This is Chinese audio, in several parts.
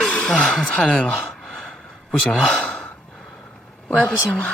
啊，太累了，不行了。我也不行了。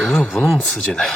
有没有不那么刺激的呀？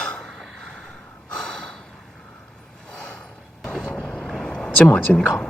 肩膀借你靠。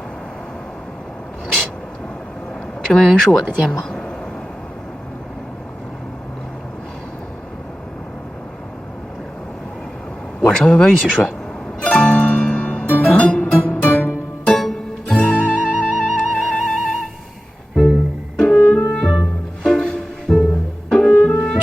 这明明是我的肩膀。晚上要不要一起睡？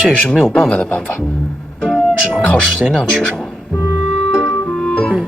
这也是没有办法的办法，只能靠时间量取胜了。嗯。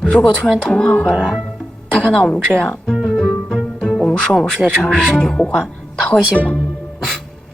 如果突然童话回来，他看到我们这样，我们说我们是在尝试身体互换，他会信吗？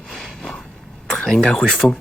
他应该会疯。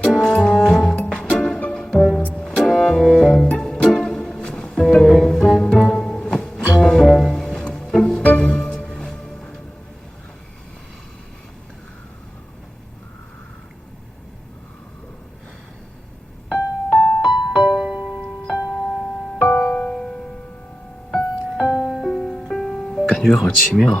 感觉好奇妙，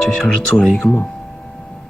就像是做了一个梦，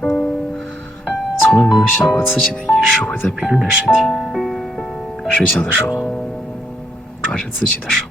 从来没有想过自己的意识会在别人的身体。睡觉的时候，抓着自己的手。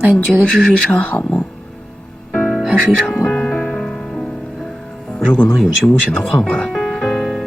那你觉得这是一场好梦，还是一场噩梦？如果能有惊无险的换回来，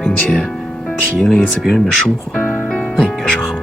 并且体验了一次别人的生活。那应该是好，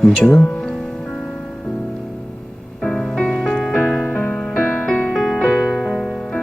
你觉得呢？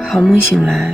好梦醒来，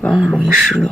往往容易失落。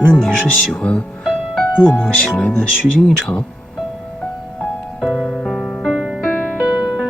那你是喜欢噩梦醒来的虚惊一场？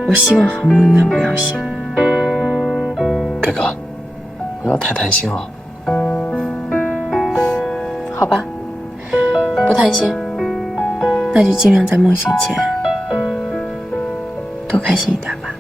我希望好梦永远不要醒。哥哥，不要太贪心啊。好吧，不贪心，那就尽量在梦醒前多开心一点吧。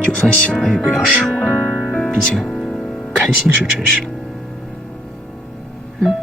就算醒了也不要失望，毕竟开心是真实的。嗯。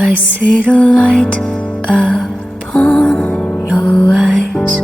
I see the light upon your eyes.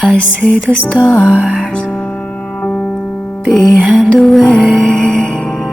I see the stars behind the way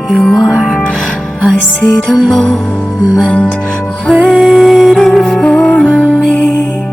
you are. I see the moment waiting for me.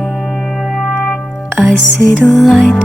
I see the light,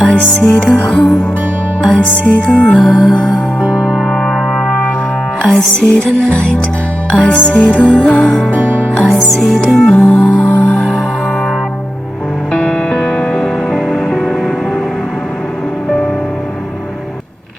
I see the hope, I see the love. I see the night, I see the love, I see the more.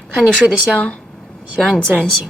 看你睡得香，想让你自然醒。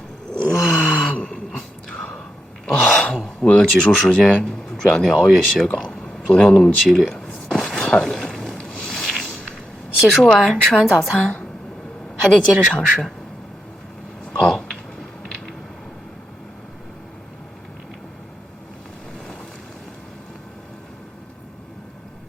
啊，为了挤出时间，这两天熬夜写稿，昨天又那么激烈，太累了。洗漱完，吃完早餐，还得接着尝试。好。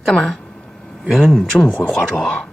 干嘛？原来你这么会化妆啊！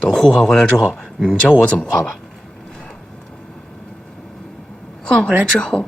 等互换回来之后，你教我怎么化吧。换回来之后，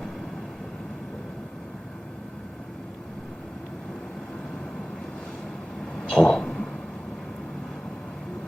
哦，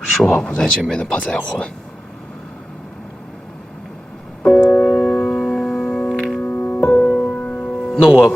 说好不再见面的，怕再婚。那我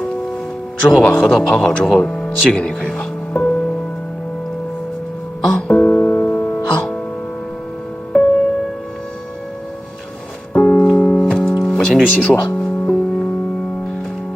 之后把核桃盘好之后寄给你，可以吧？先去洗漱了。